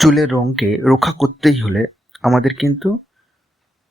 চুলের রঙকে রক্ষা করতেই হলে আমাদের কিন্তু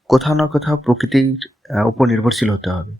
কোথাও না কোথাও প্রকৃতির উপর নির্ভরশীল হতে হবে।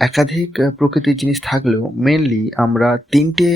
একাধিক প্রকৃতির জিনিস থাকলেও মেনলি আমরা তিনটে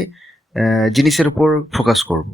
জিনিসের উপর ফোকাস করব।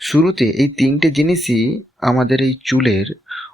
শুরুতে এই তিনটে জিনিসই আমাদের এই চুলের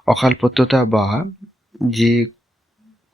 অকালপত্রতা বা যে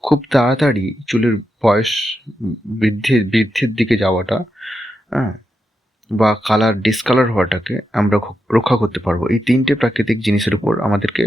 খুব তাড়াতাড়ি চুলের বয়স বৃদ্ধির বৃদ্ধির দিকে যাওয়াটা হ্যাঁ বা কালার ডিসকালার হওয়াটাকে আমরা রক্ষা করতে পারব। এই তিনটে প্রাকৃতিক জিনিসের উপর আমাদেরকে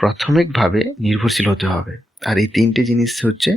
প্রাথমিকভাবে নির্ভরশীল হতে হবে। আর এই তিনটে জিনিস হচ্ছে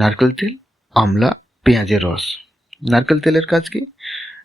নারকেল তেল, আমলা, পেঁয়াজের রস। নারকেল তেলের কাজ কি?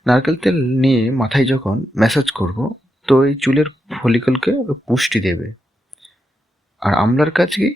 নারকেল তেল নিয়ে মাথায় যখন ম্যাসাজ করব, তো এই চুলের ফলিকলকে পুষ্টি দেবে। আর আমলার কাজ কি?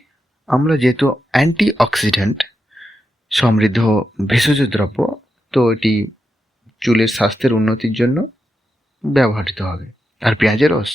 আমলা যেহেতু অ্যান্টি অক্সিডেন্ট সমৃদ্ধ ভেষজ দ্রব্য, তো এটি চুলের স্বাস্থ্যের উন্নতির জন্য ব্যবহৃত হবে। আর পেঁয়াজের রস,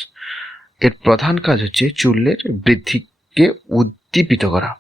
এর প্রধান কাজ হচ্ছে চুলের বৃদ্ধিকে উদ্দীপিত করা।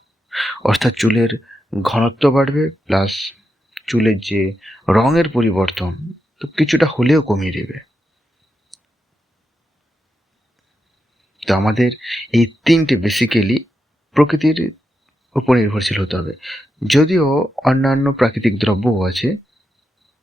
অর্থাৎ চুলের ঘনত্ব বাড়বে, প্লাস চুলের যে রঙের পরিবর্তন, তো কিছুটা হলেও কমিয়ে দেবে। তো আমাদের এই তিনটে বেসিক্যালি প্রকৃতির উপর নির্ভরশীল হতে হবে। যদিও অন্যান্য প্রাকৃতিক দ্রব্যও আছে,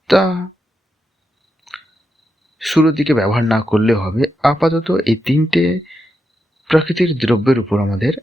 তা দিকে ব্যবহার না করলে হবে। আপাতত এই তিনটে প্রাকৃতিক দ্রব্যের উপর আমাদের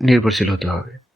নির্ভরশীল হতে হবে।